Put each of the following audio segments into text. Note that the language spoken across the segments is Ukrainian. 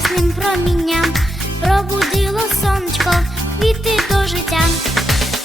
радісним промінням пробудило сонечко, квіти до життя.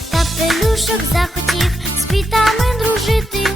та пелюшок захотів з квітами дружити,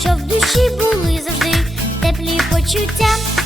щоб в душі були завжди теплі почуття.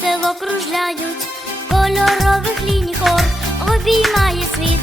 Весело кружляють, кольорових ліній хор обіймає світ.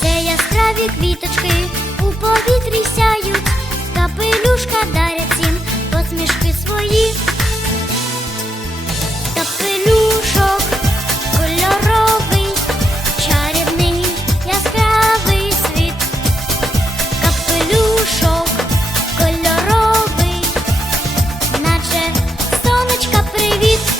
Це яскраві квіточки у повітрі сяють, капелюшка дарять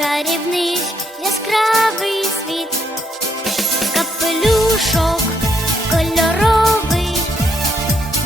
чарівний, яскравий світ. Капелюшок кольоровий,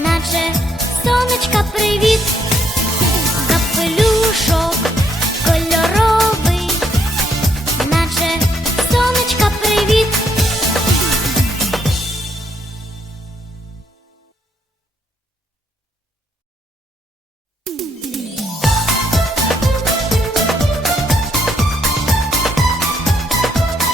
наче сонечка, привіт.